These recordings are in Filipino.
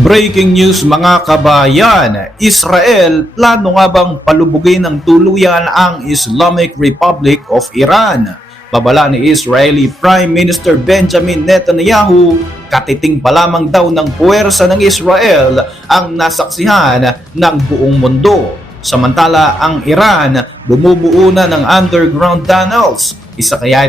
Breaking news mga kabayan, Israel plano nga bang palubugin ng tuluyan ang Islamic Republic of Iran? Babala ni Israeli Prime Minister Benjamin Netanyahu, katiting pa lamang daw ng puwersa ng Israel ang nasaksihan ng buong mundo. Samantala ang Iran bumubuo na ng underground tunnels. Isa kaya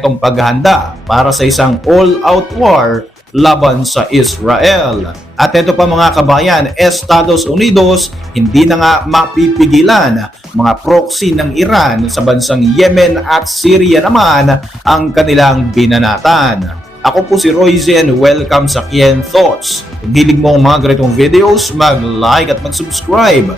itong paghahanda para sa isang all-out war laban sa Israel. At ito pa mga kabayan, Estados Unidos hindi na nga mapipigilan mga proxy ng Iran sa bansang Yemen at Syria naman ang kanilang binanatan. Ako po si Royzen, welcome sa Kien Thoughts. Kung hilig mo ang mga ganitong videos, mag-like at mag-subscribe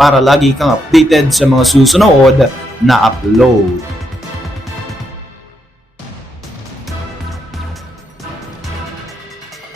para lagi kang updated sa mga susunod na upload.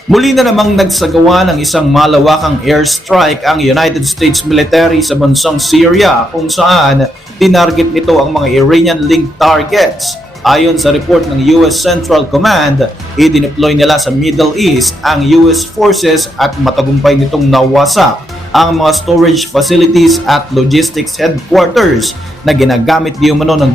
Muli na namang nagsagawa ng isang malawakang airstrike ang United States military sa bansang Syria kung saan tinarget nito ang mga Iranian-linked targets. Ayon sa report ng US Central Command, idineploy nila sa Middle East ang US forces at matagumpay nitong nawasak ang mga storage facilities at logistics headquarters na ginagamit di umano ng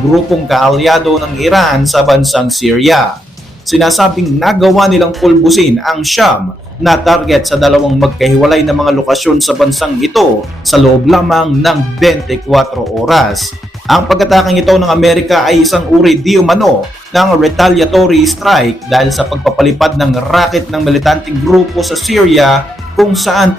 grupong kaalyado ng Iran sa bansang Syria sinasabing nagawa nilang pulbusin ang Sham na target sa dalawang magkahiwalay na mga lokasyon sa bansang ito sa loob lamang ng 24 oras. Ang pagkataking ito ng Amerika ay isang uri di umano ng retaliatory strike dahil sa pagpapalipad ng racket ng militanteng grupo sa Syria kung saan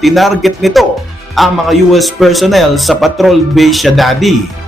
tinarget nito ang mga US personnel sa patrol base Shadadi.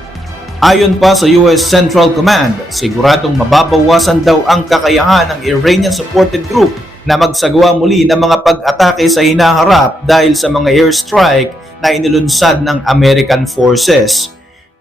Ayon pa sa US Central Command, siguradong mababawasan daw ang kakayahan ng Iranian-supported group na magsagawa muli ng mga pag-atake sa hinaharap dahil sa mga airstrike na inilunsad ng American forces.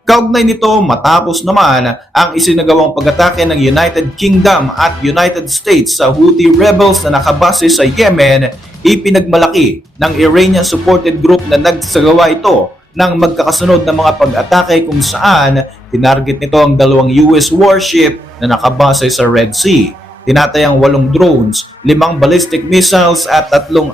Kaugnay nito matapos naman ang isinagawang pag-atake ng United Kingdom at United States sa Houthi rebels na nakabase sa Yemen, ipinagmalaki ng Iranian-supported group na nagsagawa ito ng magkakasunod na mga pag-atake kung saan tinarget nito ang dalawang US warship na nakabase sa Red Sea. Tinatayang walong drones, limang ballistic missiles at tatlong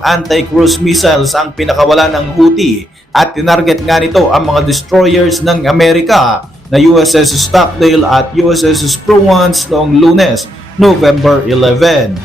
anti-cruise missiles ang pinakawala ng Houthi at tinarget nga nito ang mga destroyers ng Amerika na USS Stockdale at USS Spruance noong lunes, November 11.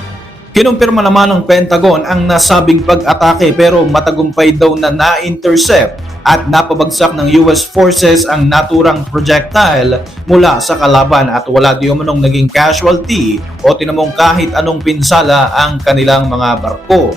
Kinumpirma naman ng Pentagon ang nasabing pag-atake pero matagumpay daw na na-intercept at napabagsak ng US forces ang naturang projectile mula sa kalaban at wala di umanong naging casualty o tinamong kahit anong pinsala ang kanilang mga barko.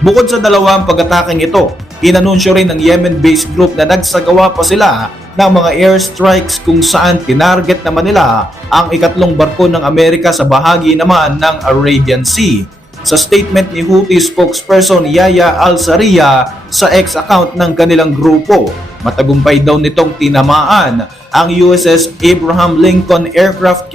Bukod sa dalawang pag-ataking ito, inanunsyo rin ng Yemen-based group na nagsagawa pa sila ng mga airstrikes kung saan tinarget naman nila ang ikatlong barko ng Amerika sa bahagi naman ng Arabian Sea. Sa statement ni Houthi spokesperson Yaya Al-Sariya sa ex-account ng kanilang grupo, matagumpay daw nitong tinamaan ang USS Abraham Lincoln Aircraft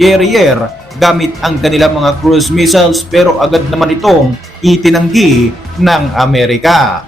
Carrier gamit ang kanilang mga cruise missiles pero agad naman itong itinanggi ng Amerika.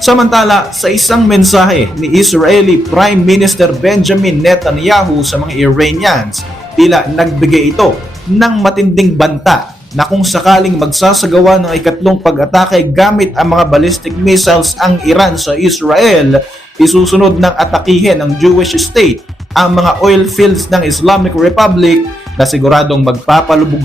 Samantala, sa isang mensahe ni Israeli Prime Minister Benjamin Netanyahu sa mga Iranians, tila nagbigay ito ng matinding banta na kung sakaling magsasagawa ng ikatlong pag-atake gamit ang mga ballistic missiles ang Iran sa Israel, isusunod ng atakihin ng Jewish state ang mga oil fields ng Islamic Republic na siguradong magpapalubog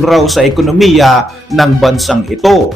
raw sa ekonomiya ng bansang ito.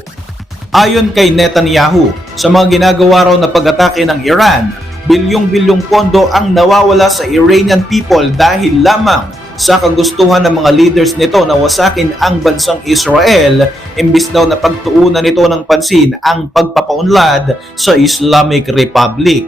Ayon kay Netanyahu, sa mga ginagawa raw na pag-atake ng Iran, bilyong-bilyong pondo ang nawawala sa Iranian people dahil lamang sa kagustuhan ng mga leaders nito na wasakin ang bansang Israel imbis daw na pagtuunan nito ng pansin ang pagpapaunlad sa Islamic Republic.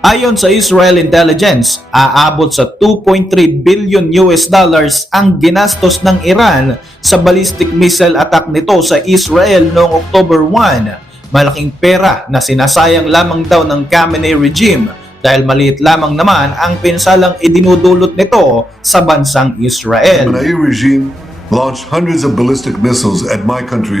Ayon sa Israel Intelligence, aabot sa 2.3 billion US dollars ang ginastos ng Iran sa ballistic missile attack nito sa Israel noong October 1. Malaking pera na sinasayang lamang daw ng Khamenei regime dahil maliit lamang naman ang pinsalang idinudulot nito sa bansang The Israel. Khamenei regime launched hundreds of ballistic missiles at my country,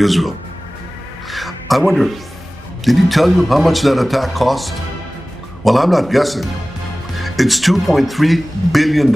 Israel. I wonder, did he tell you how much that attack cost? Well, I'm not guessing. It's $2.3 billion.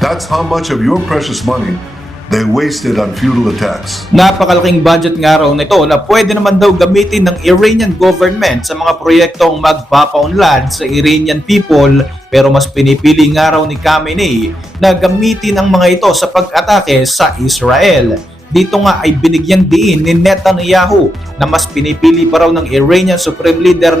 That's how much of your precious money they wasted on futile attacks. Napakalaking budget nga raw nito na pwede naman daw gamitin ng Iranian government sa mga proyektong magpapaunlad sa Iranian people pero mas pinipili nga raw ni Khamenei na gamitin ang mga ito sa pag-atake sa Israel. Dito nga ay binigyang diin ni Netanyahu na mas pinipili pa raw ng Iranian Supreme Leader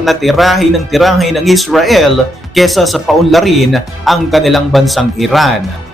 na tirahin ng tirahin ng Israel kesa sa paunlarin ang kanilang bansang Iran.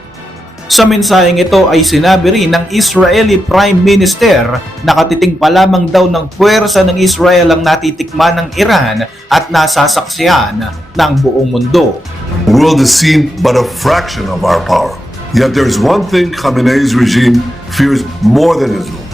Sa mensaheng ito ay sinabi rin ng Israeli Prime Minister na katiting pa lamang daw ng puwersa ng Israel ang natitikman ng Iran at nasasaksiyan ng buong mundo. The world has seen but a fraction of our power. Yet there is one thing Khamenei's regime fears more than Israel.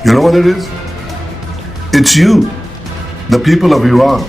You know what it is? It's you, the people of Iran.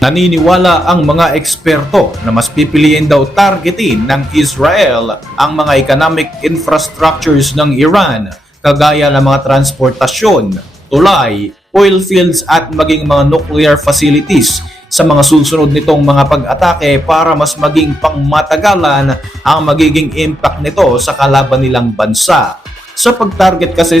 Naniniwala ang mga eksperto na mas pipiliin daw targetin ng Israel ang mga economic infrastructures ng Iran kagaya ng mga transportasyon, tulay, oil fields at maging mga nuclear facilities sa mga susunod nitong mga pag-atake para mas maging pangmatagalan ang magiging impact nito sa kalaban nilang bansa. Sa pag-target kasi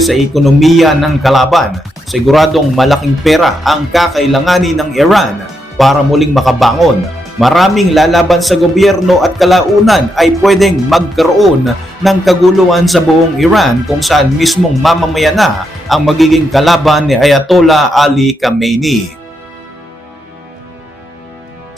sa ekonomiya ng kalaban, siguradong malaking pera ang kakailanganin ng Iran para muling makabangon. Maraming lalaban sa gobyerno at kalaunan ay pwedeng magkaroon ng kaguluhan sa buong Iran kung saan mismong mamamaya na ang magiging kalaban ni Ayatollah Ali Khamenei.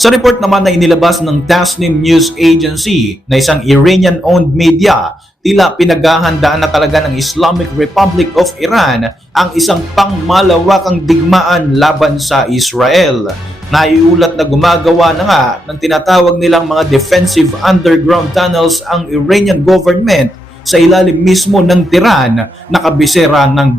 Sa report naman na inilabas ng Tasnim News Agency na isang Iranian-owned media, tila pinaghahandaan na talaga ng Islamic Republic of Iran ang isang pangmalawakang digmaan laban sa Israel. Naiulat na gumagawa na nga ng tinatawag nilang mga defensive underground tunnels ang Iranian government sa ilalim mismo ng Tiran na kabisera ng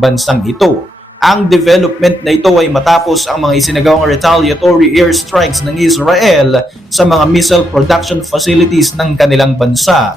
bansang ito. Ang development na ito ay matapos ang mga isinagawang retaliatory airstrikes ng Israel sa mga missile production facilities ng kanilang bansa.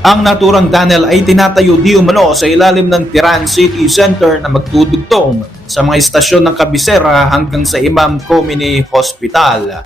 Ang naturang tunnel ay tinatayo di umano sa ilalim ng Tiran City Center na magtudugtong sa mga istasyon ng kabisera hanggang sa Imam Khomeini Hospital.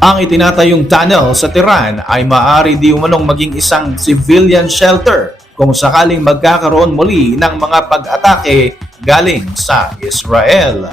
Ang itinatayong tunnel sa Tiran ay maaari di umanong maging isang civilian shelter kung sakaling magkakaroon muli ng mga pag-atake galing sa Israel.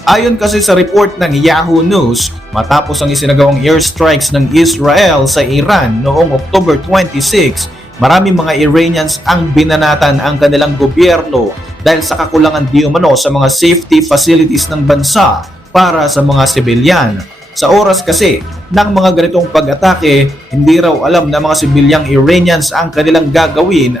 Ayon kasi sa report ng Yahoo News, matapos ang isinagawang airstrikes ng Israel sa Iran noong October 26, maraming mga Iranians ang binanatan ang kanilang gobyerno dahil sa kakulangan di umano sa mga safety facilities ng bansa para sa mga sibilyan. Sa oras kasi ng mga ganitong pag-atake, hindi raw alam ng mga sibilyang Iranians ang kanilang gagawin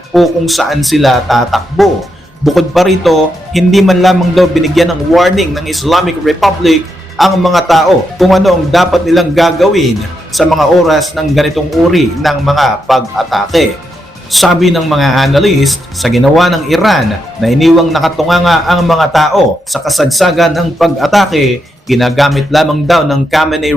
o kung saan sila tatakbo. Bukod pa rito, hindi man lamang daw binigyan ng warning ng Islamic Republic ang mga tao kung ano ang dapat nilang gagawin sa mga oras ng ganitong uri ng mga pag-atake. Sabi ng mga analyst, sa ginawa ng Iran na iniwang nakatunganga ang mga tao sa kasagsagan ng pag-atake, ginagamit lamang daw ng Khamenei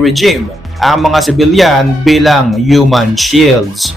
regime ang mga sibilyan bilang human shields.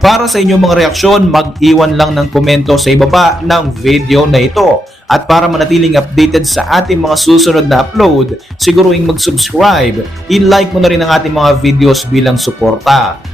Para sa inyong mga reaksyon, mag-iwan lang ng komento sa ibaba ng video na ito. At para manatiling updated sa ating mga susunod na upload, siguruing mag-subscribe, i-like mo na rin ang ating mga videos bilang suporta.